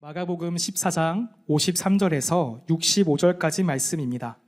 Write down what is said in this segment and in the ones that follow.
마가복음 14장 53절에서 65절까지 말씀입니다.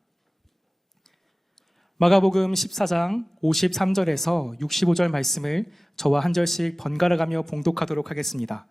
마가복음 14장 53절에서 65절 말씀을 저와 한 절씩 번갈아 가며 봉독하도록 하겠습니다.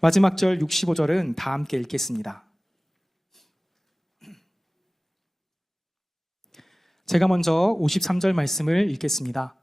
마지막 절 65절은 다 함께 읽겠습니다. 제가 먼저 53절 말씀을 읽겠습니다.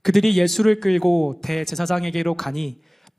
그들이 예수를 끌고 대제사장에게로 가니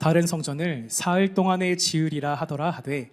다른 성전을 사흘 동안에 지으리라 하더라 하되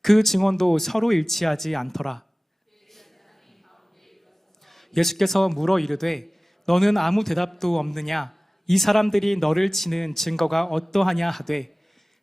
그 증언도 서로 일치하지 않더라. 예수께서 물어 이르되 너는 아무 대답도 없느냐? 이 사람들이 너를 치는 증거가 어떠하냐? 하되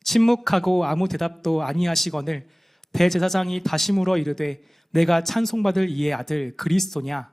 침묵하고 아무 대답도 아니하시거늘 대제사장이 다시 물어 이르되 내가 찬송받을 이의 아들 그리스도냐?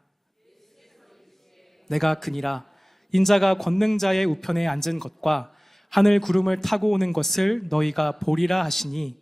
내가 그니라. 인자가 권능자의 우편에 앉은 것과 하늘 구름을 타고 오는 것을 너희가 보리라 하시니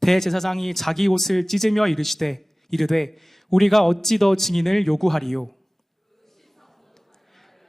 대제사장이 자기 옷을 찢으며 이르시되 이르되 우리가 어찌 더 증인을 요구하리요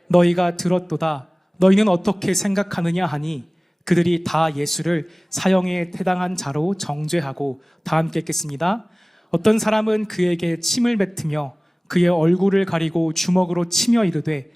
너희가 들었도다 너희는 어떻게 생각하느냐 하니 그들이 다 예수를 사형에 태당한 자로 정죄하고 다 함께 읽겠습니다. 어떤 사람은 그에게 침을 뱉으며 그의 얼굴을 가리고 주먹으로 치며 이르되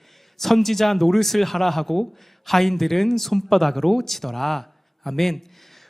선지자 노릇을 하라 하고 하인들은 손바닥으로 치더라. 아멘.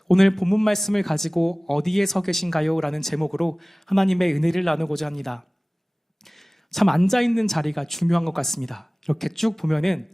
오늘 본문 말씀을 가지고 어디에 서 계신가요? 라는 제목으로 하나님의 은혜를 나누고자 합니다. 참 앉아있는 자리가 중요한 것 같습니다. 이렇게 쭉 보면은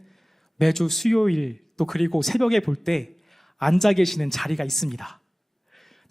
매주 수요일 또 그리고 새벽에 볼 때 앉아 계시는 자리가 있습니다.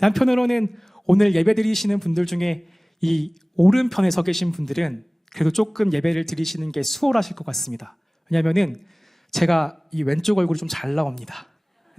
한편으로는 오늘 예배 드리시는 분들 중에 이 오른편에 서 계신 분들은 그래도 조금 예배를 드리시는 게 수월하실 것 같습니다. 왜냐면은 제가 이 왼쪽 얼굴이 좀 잘 나옵니다.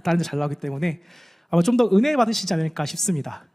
다른 데 잘 나오기 때문에 아마 좀 더 은혜 받으시지 않을까 싶습니다.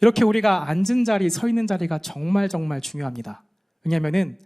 이렇게 우리가 앉은 자리, 서 있는 자리가 정말 정말 중요합니다. 왜냐면은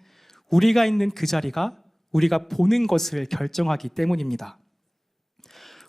우리가 있는 그 자리가 우리가 보는 것을 결정하기 때문입니다.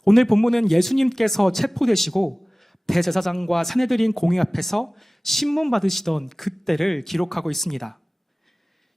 오늘 본문은 예수님께서 체포되시고 대제사장과 사내들인 공회 앞에서 신문 받으시던 그때를 기록하고 있습니다.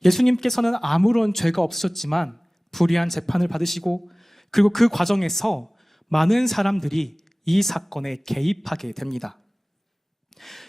예수님께서는 아무런 죄가 없으셨지만 불의한 재판을 받으시고 그리고 그 과정에서 많은 사람들이 이 사건에 개입하게 됩니다.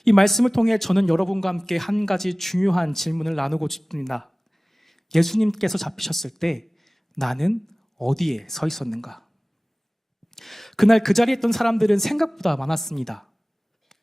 이 말씀을 통해 저는 여러분과 함께 한 가지 중요한 질문을 나누고 싶습니다. 예수님께서 잡히셨을 때 나는 어디에 서 있었는가? 그날 그 자리에 있던 사람들은 생각보다 많았습니다.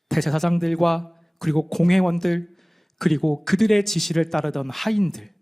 대제사장들과 그리고 공회원들 그리고 그들의 지시를 따르던 하인들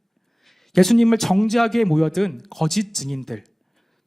예수님을 정죄하게 모여든 거짓 증인들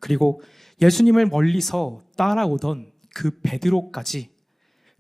그리고 예수님을 멀리서 따라오던 그 베드로까지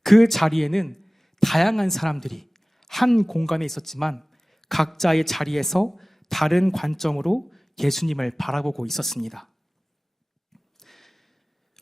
그 자리에는 다양한 사람들이 한 공간에 있었지만 각자의 자리에서 다른 관점으로 예수님을 바라보고 있었습니다.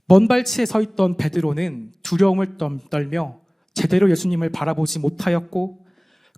먼 발치에 서 있던 베드로는 두려움을 떨며 제대로 예수님을 바라보지 못하였고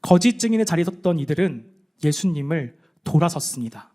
거짓 증인의 자리에 섰던 이들은 예수님을 돌아섰습니다.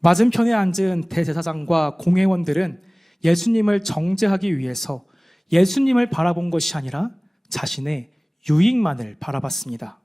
맞은편에 앉은 대제사장과 공회원들은 예수님을 정죄하기 위해서 예수님을 바라본 것이 아니라 자신의 유익만을 바라봤습니다.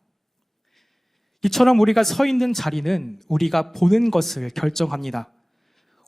이처럼 우리가 서 있는 자리는 우리가 보는 것을 결정합니다.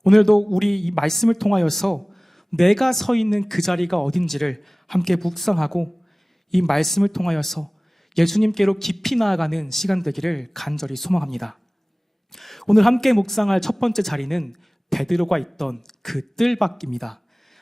오늘도 우리 이 말씀을 통하여서 내가 서 있는 그 자리가 어딘지를 함께 묵상하고 이 말씀을 통하여서 예수님께로 깊이 나아가는 시간 되기를 간절히 소망합니다. 오늘 함께 묵상할 첫 번째 자리는 베드로가 있던 그 뜰밖입니다.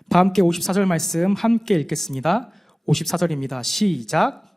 다 함께 54절 말씀 함께 읽겠습니다. 54절입니다. 시작.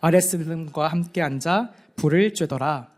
아레스들과 함께 앉아 불을 쬐더라.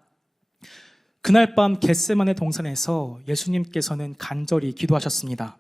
그날 밤 겟세만의 동산에서 예수님께서는 간절히 기도하셨습니다.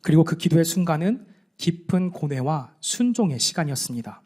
그리고 그 기도의 순간은 깊은 고뇌와 순종의 시간이었습니다.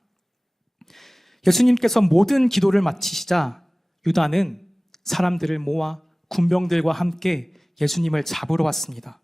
예수님께서 모든 기도를 마치시자 유다는 사람들을 모아 군병들과 함께 예수님을 잡으러 왔습니다.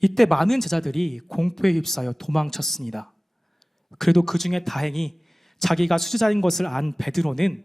이때 많은 제자들이 공포에 휩싸여 도망쳤습니다. 그래도 그 중에 다행히 자기가 수제자인 것을 안 베드로는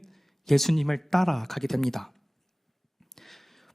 예수님을 따라가게 됩니다.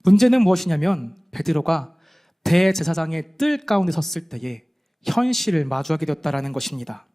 문제는 무엇이냐면 베드로가 대제사장의 뜰 가운데 섰을 때에 현실을 마주하게 되었다라는 것입니다.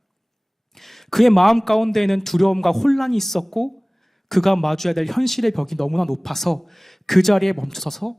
그의 마음 가운데에는 두려움과 혼란이 있었고 그가 마주해야 될 현실의 벽이 너무나 높아서 그 자리에 멈춰서서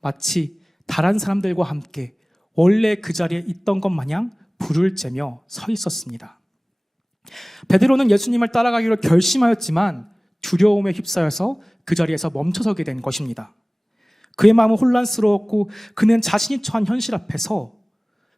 마치 다른 사람들과 함께 원래 그 자리에 있던 것 마냥 불을 쬐며 서 있었습니다. 베드로는 예수님을 따라가기로 결심하였지만 두려움에 휩싸여서 그 자리에서 멈춰서게 된 것입니다. 그의 마음은 혼란스러웠고 그는 자신이 처한 현실 앞에서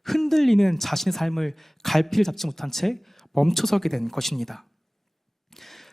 흔들리는 자신의 삶을 갈피를 잡지 못한 채 멈춰서게 된 것입니다.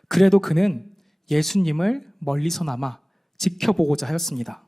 그래도 그는 예수님을 멀리서나마 지켜보고자 하였습니다.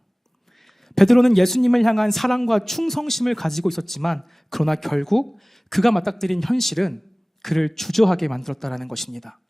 베드로는 예수님을 향한 사랑과 충성심을 가지고 있었지만 그러나 결국 그가 맞닥뜨린 현실은 그를 주저하게 만들었다는 것입니다.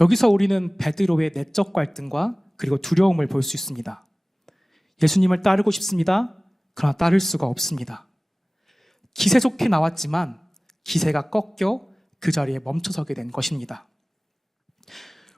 여기서 우리는 베드로의 내적 갈등과 그리고 두려움을 볼 수 있습니다. 예수님을 따르고 싶습니다. 그러나 따를 수가 없습니다. 기세 좋게 나왔지만 기세가 꺾여 그 자리에 멈춰서게 된 것입니다.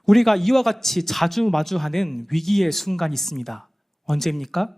우리가 이와 같이 자주 마주하는 위기의 순간이 있습니다. 언제입니까?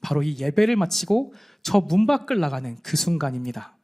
바로 이 예배를 마치고 저 문 밖을 나가는 그 순간입니다.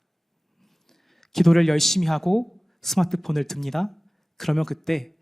기도를 열심히 하고 스마트폰을 듭니다. 그러면 그때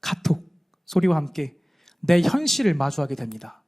카톡 소리와 함께 내 현실을 마주하게 됩니다.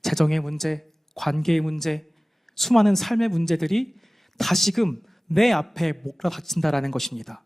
재정의 문제, 관계의 문제, 수많은 삶의 문제들이 다시금 내 앞에 목라닥친다라는 것입니다.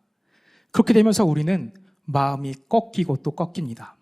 그렇게 되면서 우리는 마음이 꺾이고 또 꺾입니다.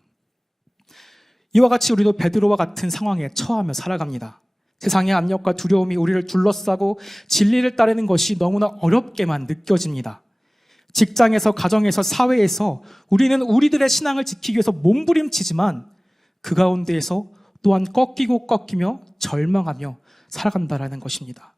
이와 같이 우리도 베드로와 같은 상황에 처하며 살아갑니다. 세상의 압력과 두려움이 우리를 둘러싸고 진리를 따르는 것이 너무나 어렵게만 느껴집니다. 직장에서, 가정에서, 사회에서 우리는 우리들의 신앙을 지키기 위해서 몸부림치지만 그 가운데에서 또한 꺾이고 꺾이며 절망하며 살아간다라는 것입니다.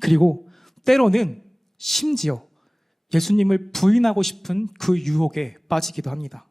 그리고 때로는 심지어 예수님을 부인하고 싶은 그 유혹에 빠지기도 합니다.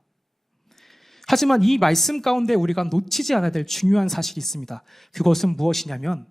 하지만 이 말씀 가운데 우리가 놓치지 않아야 될 중요한 사실이 있습니다. 그것은 무엇이냐면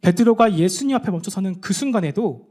베드로가 예수님 앞에 멈춰 서는 그 순간에도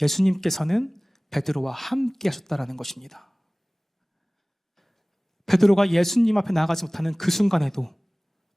예수님께서는 베드로와 함께 하셨다라는 것입니다. 베드로가 예수님 앞에 나아가지 못하는 그 순간에도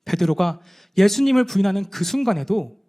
베드로가 예수님을 부인하는 그 순간에도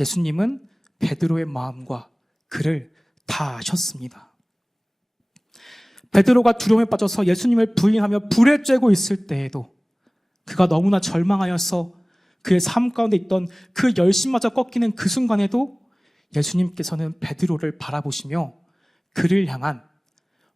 예수님은 베드로의 마음과 그를 다 아셨습니다. 베드로가 두려움에 빠져서 예수님을 부인하며 불에 쬐고 있을 때에도 그가 너무나 절망하여서 그의 삶 가운데 있던 그 열심마저 꺾이는 그 순간에도 예수님께서는 베드로를 바라보시며 그를 향한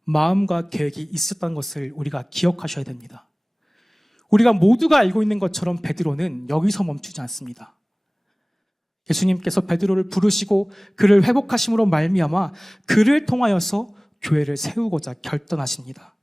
마음과 계획이 있었던 것을 우리가 기억하셔야 됩니다. 우리가 모두가 알고 있는 것처럼 베드로는 여기서 멈추지 않습니다. 예수님께서 베드로를 부르시고 그를 회복하심으로 말미암아 그를 통하여서 교회를 세우고자 결단하십니다.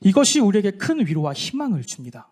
이것이 우리에게 큰 위로와 희망을 줍니다.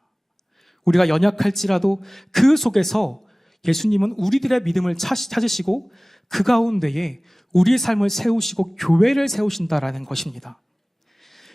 우리가 연약할지라도 그 속에서 예수님은 우리들의 믿음을 찾으시고 그 가운데에 우리의 삶을 세우시고 교회를 세우신다라는 것입니다.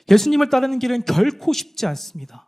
예수님을 따르는 길은 결코 쉽지 않습니다.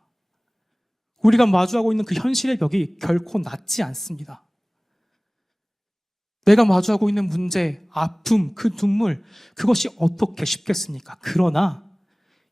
우리가 마주하고 있는 그 현실의 벽이 결코 낮지 않습니다. 내가 마주하고 있는 문제, 아픔, 그 눈물, 그것이 어떻게 쉽겠습니까? 그러나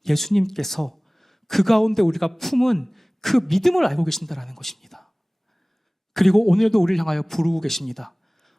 예수님께서 그 가운데 우리가 품은 그 믿음을 알고 계신다라는 것입니다. 그리고 오늘도 우리를 향하여 부르고 계십니다.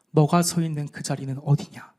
너가 서 있는 그 자리는 어디냐?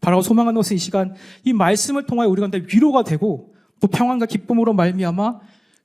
바라고 소망하는 것은 이 시간 이 말씀을 통하여 우리 가운데 위로가 되고 또 평안과 기쁨으로 말미암아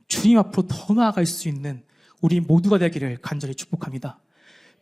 주님 앞으로 더 나아갈 수 있는 우리 모두가 되기를 간절히 축복합니다.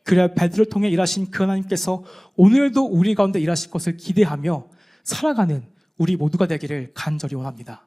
그래야 베드를 통해 일하신 그 하나님께서 오늘도 우리 가운데 일하실 것을 기대하며 살아가는 우리 모두가 되기를 간절히 원합니다.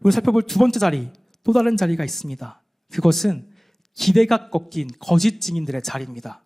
오늘 살펴볼 두 번째 자리, 또 다른 자리가 있습니다. 그것은 기대가 꺾인 거짓 증인들의 자리입니다.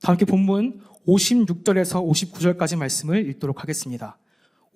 다 함께 본문 56절에서 59절까지 말씀을 읽도록 하겠습니다.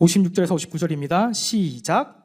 56절에서 59절입니다. 시작.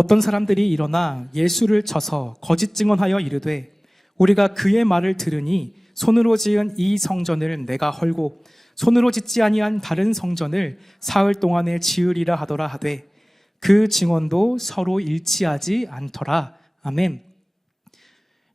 어떤 사람들이 일어나 예수를 쳐서 거짓 증언하여 이르되 우리가 그의 말을 들으니 손으로 지은 이 성전을 내가 헐고 손으로 짓지 아니한 다른 성전을 사흘 동안에 지으리라 하더라 하되 그 증언도 서로 일치하지 않더라. 아멘.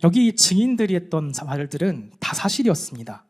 여기 증인들이 했던 말들은 다 사실이었습니다.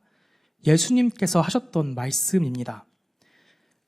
예수님께서 하셨던 말씀입니다.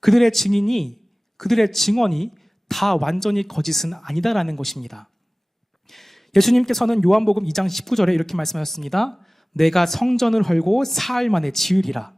그들의 증인이, 그들의 증언이 다 완전히 거짓은 아니다라는 것입니다. 예수님께서는 요한복음 2장 19절에 이렇게 말씀하셨습니다. 내가 성전을 헐고 사흘 만에 지으리라.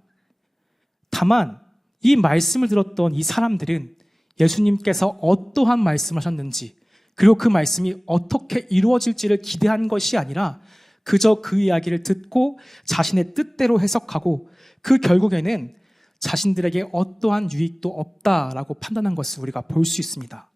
다만 이 말씀을 들었던 이 사람들은 예수님께서 어떠한 말씀하셨는지 그리고 그 말씀이 어떻게 이루어질지를 기대한 것이 아니라 그저 그 이야기를 듣고 자신의 뜻대로 해석하고 그 결국에는 자신들에게 어떠한 유익도 없다라고 판단한 것을 우리가 볼 수 있습니다.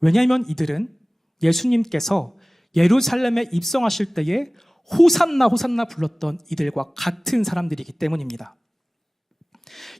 왜냐하면 이들은 예수님께서 예루살렘에 입성하실 때에 호산나 호산나 불렀던 이들과 같은 사람들이기 때문입니다.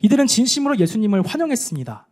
이들은 진심으로 예수님을 환영했습니다.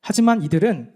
하지만 이들은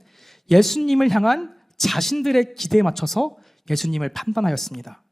예수님을 향한 자신들의 기대에 맞춰서 예수님을 판단하였습니다.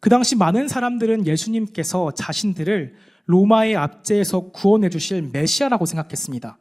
그 당시 많은 사람들은 예수님께서 자신들을 로마의 압제에서 구원해 주실 메시아라고 생각했습니다.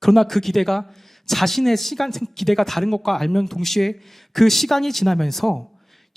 그러나 그 기대가 자신의 시간 기대가 다른 것과 알면 동시에 그 시간이 지나면서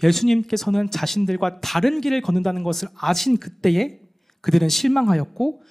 예수님께서는 자신들과 다른 길을 걷는다는 것을 아신 그때에 그들은 실망하였고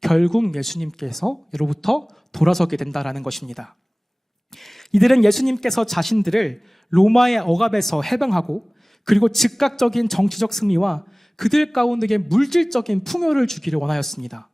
결국 예수님께서 예로부터 돌아서게 된다라는 것입니다. 이들은 예수님께서 자신들을 로마의 억압에서 해방하고 그리고 즉각적인 정치적 승리와 그들 가운데에 물질적인 풍요를 주기를 원하였습니다.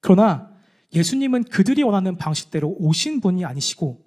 그러나 예수님은 그들이 원하는 방식대로 오신 분이 아니시고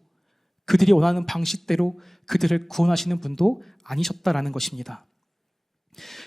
그들이 원하는 방식대로 그들을 구원하시는 분도 아니셨다라는 것입니다.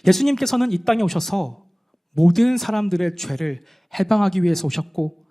예수님께서는 이 땅에 오셔서 모든 사람들의 죄를 해방하기 위해서 오셨고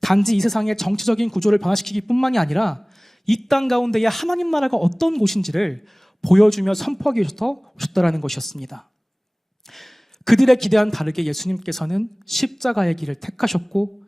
단지 이 세상의 정치적인 구조를 변화시키기 뿐만이 아니라 이 땅 가운데에 하나님 나라가 어떤 곳인지를 보여주며 선포하기 위해서 오셨다라는 것이었습니다. 그들의 기대와는 다르게 예수님께서는 십자가의 길을 택하셨고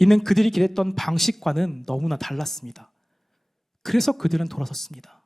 이는 그들이 기대했던 방식과는 너무나 달랐습니다. 그래서 그들은 돌아섰습니다.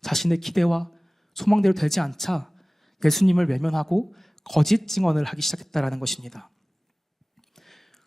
자신의 기대와 소망대로 되지 않자 예수님을 외면하고 거짓 증언을 하기 시작했다라는 것입니다.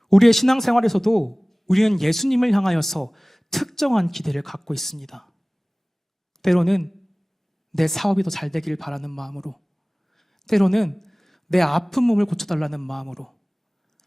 우리의 신앙생활에서도 우리는 예수님을 향하여서 특정한 기대를 갖고 있습니다. 때로는 내 사업이 더 잘 되길 바라는 마음으로, 때로는 내 아픈 몸을 고쳐달라는 마음으로,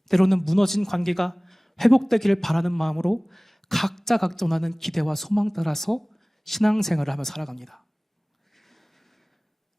때로는 무너진 관계가 회복되기를 바라는 마음으로 각자 각정하는 기대와 소망 따라서 신앙생활을 하며 살아갑니다.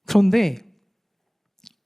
그런데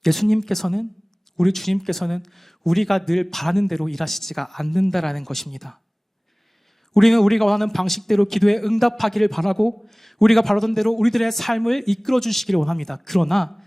예수님께서는 우리 주님께서는 우리가 늘 바라는 대로 일하시지가 않는다라는 것입니다. 우리는 우리가 원하는 방식대로 기도에 응답하기를 바라고 우리가 바라던 대로 우리들의 삶을 이끌어 주시기를 원합니다. 그러나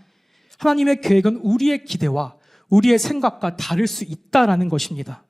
하나님의 계획은 우리의 기대와 우리의 생각과 다를 수 있다라는 것입니다.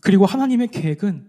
그리고 하나님의 계획은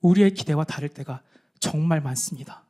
우리의 기대와 다를 때가 정말 많습니다.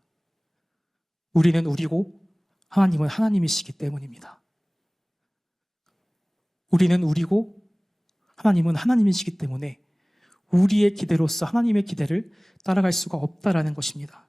우리는 우리고 하나님은 하나님이시기 때문입니다. 우리는 우리고 하나님은 하나님이시기 때문에 우리의 기대로서 하나님의 기대를 따라갈 수가 없다라는 것입니다.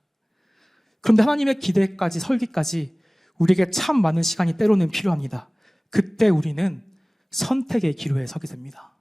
그런데 하나님의 기대까지 설기까지 우리에게 참 많은 시간이 때로는 필요합니다. 그때 우리는 선택의 기로에 서게 됩니다.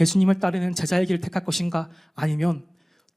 예수님을 따르는 제자의 길을 택할 것인가 아니면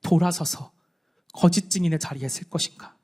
돌아서서 거짓 증인의 자리에 설 것인가?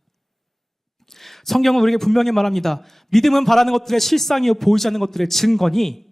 성경은 우리에게 분명히 말합니다. 믿음은 바라는 것들의 실상이요 보이지 않는 것들의 증거니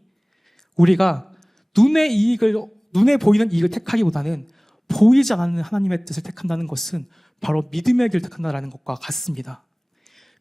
우리가 눈의 이익을 눈에 보이는 이익을 택하기보다는 보이지 않는 하나님의 뜻을 택한다는 것은 바로 믿음의 길을 택한다는 것과 같습니다.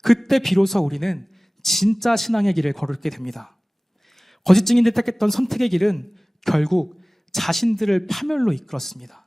그때 비로소 우리는 진짜 신앙의 길을 걸게 됩니다. 거짓 증인들 택했던 선택의 길은 결국 자신들을 파멸로 이끌었습니다.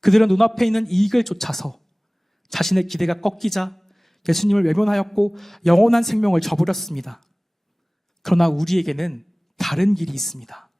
그들은 눈앞에 있는 이익을 쫓아서 자신의 기대가 꺾이자 예수님을 외면하였고 영원한 생명을 저버렸습니다. 그러나 우리에게는 다른 길이 있습니다.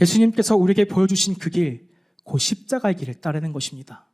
예수님께서 우리에게 보여주신 그 길, 곧 십자가의 길을 따르는 것입니다.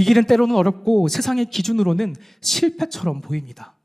이 길은 때로는 어렵고 세상의 기준으로는 실패처럼 보입니다.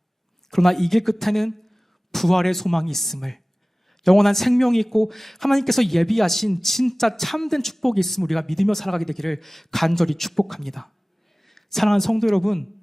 그러나 이 길 끝에는 부활의 소망이 있음을, 영원한 생명이 있고 하나님께서 예비하신 진짜 참된 축복이 있음을 우리가 믿으며 살아가게 되기를 간절히 축복합니다. 사랑하는 성도 여러분,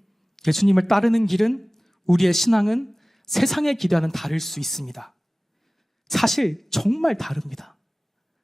예수님을 따르는 길은 우리의 신앙은 세상의 기대와는 다를 수 있습니다. 사실 정말 다릅니다.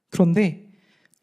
그런데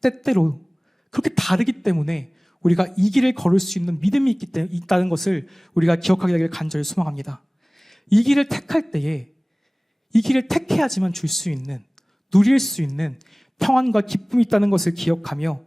때때로 그렇게 다르기 때문에 우리가 이 길을 걸을 수 있는 믿음이 있기 때문에 있다는 것을 우리가 기억하게 되길 간절히 소망합니다. 이 길을 택할 때에 이 길을 택해야지만 줄 수 있는 누릴 수 있는 평안과 기쁨이 있다는 것을 기억하며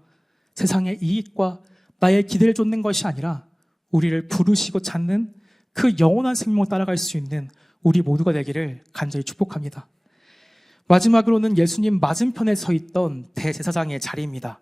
세상의 이익과 나의 기대를 쫓는 것이 아니라 우리를 부르시고 찾는 그 영원한 생명을 따라갈 수 있는 우리 모두가 되기를 간절히 축복합니다. 마지막으로는 예수님 맞은편에 서 있던 대제사장의 자리입니다.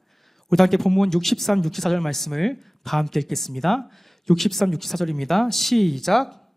우리 함께 본문 63, 64절 말씀을 다 함께 읽겠습니다. 63, 64절입니다. 시작.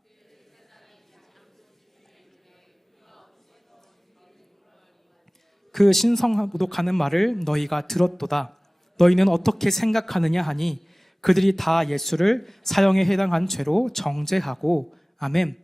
그 신성모독하는 말을 너희가 들었도다. 너희는 어떻게 생각하느냐 하니 그들이 다 예수를 사형에 해당한 죄로 정죄하고 아멘.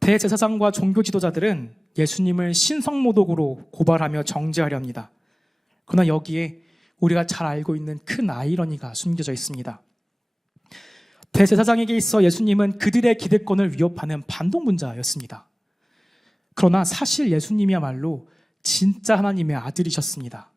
대제사장과 종교 지도자들은 예수님을 신성모독으로 고발하며 정죄하려 합니다. 그러나 여기에 우리가 잘 알고 있는 큰 아이러니가 숨겨져 있습니다. 대제사장에게 있어 예수님은 그들의 기득권을 위협하는 반동분자였습니다. 그러나 사실 예수님이야말로 진짜 하나님의 아들이셨습니다.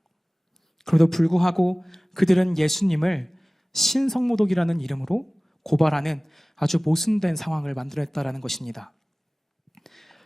그럼에도 불구하고 그들은 예수님을 신성모독이라는 이름으로 고발하는 아주 모순된 상황을 만들어냈다라는 것입니다.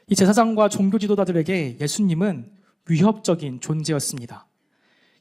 이 제사장과 종교 지도자들에게 예수님은 위협적인 존재였습니다.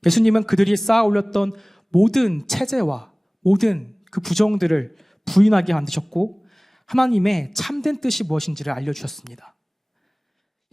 예수님은 그들이 쌓아 올렸던 모든 체제와 모든 그 부정들을 부인하게 만드셨고 하나님의 참된 뜻이 무엇인지를 알려주셨습니다.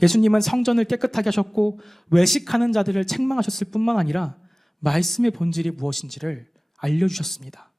예수님은 성전을 깨끗하게 하셨고 외식하는 자들을 책망하셨을 뿐만 아니라 말씀의 본질이 무엇인지를 알려주셨습니다.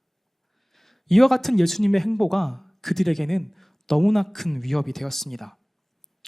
이와 같은 예수님의 행보가 그들에게는 너무나 큰 위협이 되었습니다.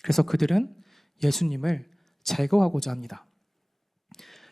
그래서 그들은 예수님을 제거하고자 합니다.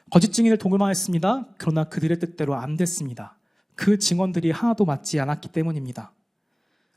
거짓 증인을 동원했습니다. 그러나 그들의 뜻대로 안 됐습니다. 그 증언들이 하나도 맞지 않았기 때문입니다.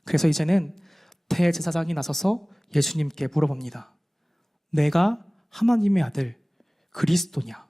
그래서 이제는 대제사장이 나서서 예수님께 물어봅니다. 내가 하나님의 아들 그리스도냐?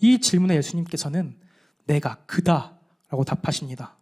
이 질문에 예수님께서는 내가 그다 라고 답하십니다.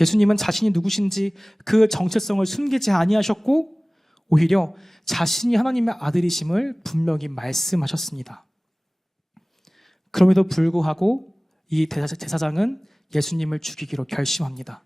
예수님은 자신이 누구신지 그 정체성을 숨기지 아니하셨고 오히려 자신이 하나님의 아들이심을 분명히 말씀하셨습니다. 그럼에도 불구하고 이 대사장은 예수님을 죽이기로 결심합니다.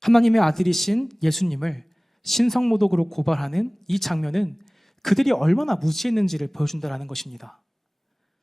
하나님의 아들이신 예수님을 신성모독으로 고발하는 이 장면은 그들이 얼마나 무지했는지를 보여준다는 것입니다.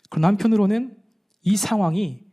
그러나 한편으로는 이 상황이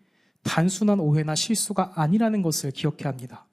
단순한 오해나 실수가 아니라는 것을 기억해야 합니다.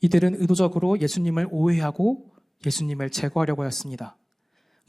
이들은 의도적으로 예수님을 오해하고 예수님을 제거하려고 하였습니다.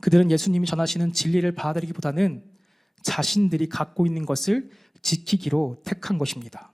그들은 예수님이 전하시는 진리를 받아들이기보다는 자신들이 갖고 있는 것을 지키기로 택한 것입니다.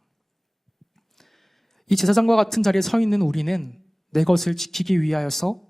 이 제사장과 같은 자리에 서 있는 우리는 내 것을 지키기 위하여서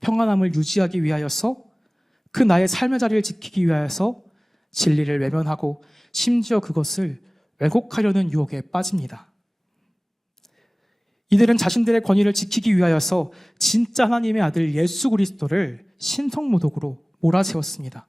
평안함을 유지하기 위하여서 그 나의 삶의 자리를 지키기 위하여서 진리를 외면하고 심지어 그것을 왜곡하려는 유혹에 빠집니다. 이들은 자신들의 권위를 지키기 위하여서 진짜 하나님의 아들 예수 그리스도를 신성모독으로 몰아세웠습니다.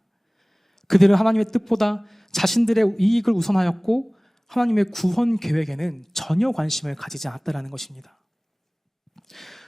그들은 하나님의 뜻보다 자신들의 이익을 우선하였고 하나님의 구원 계획에는 전혀 관심을 가지지 않았다는 것입니다.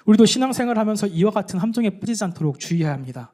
우리도 신앙생활을 하면서 이와 같은 함정에 빠지지 않도록 주의해야 합니다.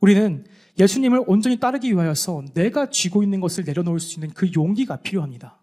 우리는 예수님을 온전히 따르기 위하여서 내가 쥐고 있는 것을 내려놓을 수 있는 그 용기가 필요합니다.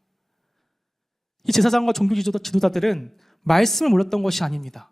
이 제사장과 종교 지도자들은 말씀을 몰랐던 것이 아닙니다.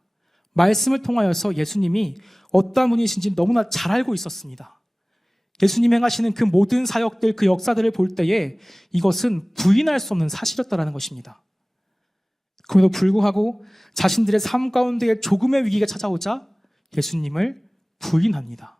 말씀을 통하여서 예수님이 어떠한 분이신지 너무나 잘 알고 있었습니다. 예수님 행하시는 그 모든 사역들, 그 역사들을 볼 때에 이것은 부인할 수 없는 사실이었다는 것입니다. 그럼에도 불구하고 자신들의 삶 가운데 조금의 위기가 찾아오자 예수님을 부인합니다.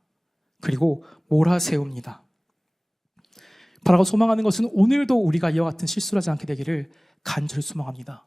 그리고 몰아세웁니다. 바라고 소망하는 것은 오늘도 우리가 이와 같은 실수를 하지 않게 되기를 간절히 소망합니다.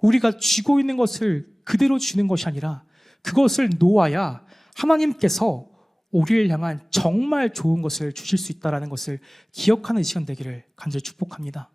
우리가 쥐고 있는 것을 그대로 쥐는 것이 아니라 그것을 놓아야 하나님께서 우리를 향한 정말 좋은 것을 주실 수 있다는 것을 기억하는 시간 되기를 간절히 축복합니다.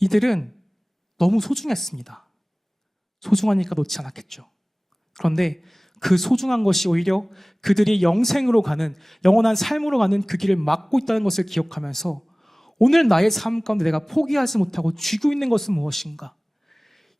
이들은 너무 소중했습니다. 소중하니까 놓지 않았겠죠. 그런데 그 소중한 것이 오히려 그들이 영생으로 가는 영원한 삶으로 가는 그 길을 막고 있다는 것을 기억하면서 오늘 나의 삶 가운데 내가 포기하지 못하고 쥐고 있는 것은 무엇인가?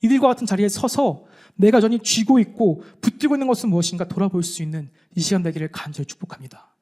이들과 같은 자리에 서서 내가 여전히 쥐고 있고 붙들고 있는 것은 무엇인가 돌아볼 수 있는 이 시간 되기를 간절히 축복합니다.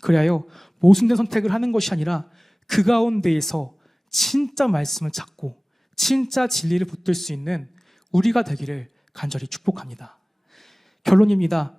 그리하여 모순된 선택을 하는 것이 아니라 그 가운데에서 진짜 말씀을 찾고 진짜 진리를 붙들 수 있는 우리가 되기를 간절히 축복합니다. 결론입니다.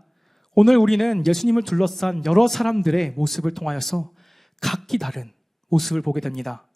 오늘 우리는 예수님을 둘러싼 여러 사람들의 모습을 통하여서 각기 다른 모습을 보게 됩니다.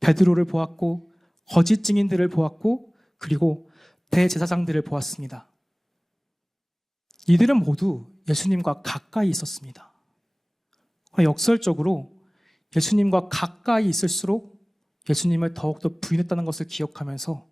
베드로를 보았고 거짓 증인들을 보았고 그리고 대제사장들을 보았습니다. 이들은 모두 예수님과 가까이 있었습니다. 역설적으로 예수님과 가까이 있을수록 예수님을 더욱더 부인했다는 것을 기억하면서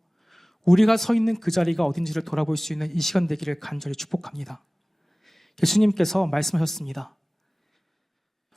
우리가 서 있는 그 자리가 어딘지를 돌아볼 수 있는 이 시간 되기를 간절히 축복합니다. 예수님께서 말씀하셨습니다.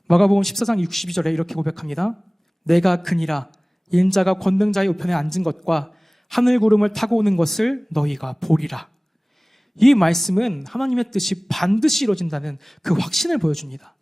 마가복음 14장 62절에 이렇게 고백합니다. 내가 그니라 인자가 권능자의 우편에 앉은 것과 하늘 구름을 타고 오는 것을 너희가 보리라. 이 말씀은 하나님의 뜻이 반드시 이루어진다는 그 확신을 보여줍니다.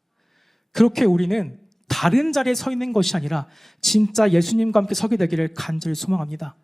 그렇게 우리는 다른 자리에 서 있는 것이 아니라 진짜 예수님과 함께 서게 되기를 간절히 소망합니다.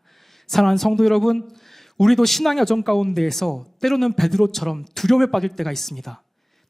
사랑하는 성도 여러분, 우리도 신앙의 여정 가운데에서 때로는 베드로처럼 두려움에 빠질 때가 있습니다.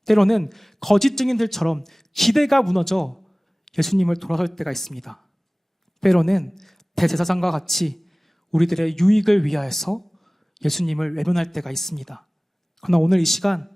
때로는 거짓 증인들처럼 기대가 무너져 예수님을 돌아설 때가 있습니다. 때로는 대제사장과 같이 우리들의 유익을 위하여서 예수님을 외면할 때가 있습니다. 그러나 오늘 이 시간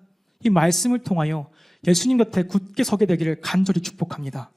이 말씀을 통하여 예수님 곁에 굳게 서게 되기를 간절히 축복합니다.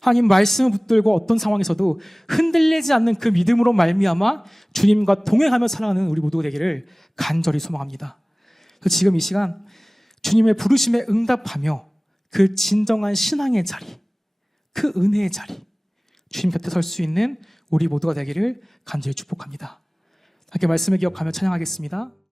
하나님 말씀을 붙들고 어떤 상황에서도 흔들리지 않는 그 믿음으로 말미암아 주님과 동행하며 살아가는 우리 모두가 되기를 간절히 소망합니다. 지금 이 시간 주님의 부르심에 응답하며 그 진정한 신앙의 자리, 그 은혜의 자리, 주님 곁에 설 수 있는 우리 모두가 되기를 간절히 축복합니다. 함께 말씀을 기억하며 찬양하겠습니다.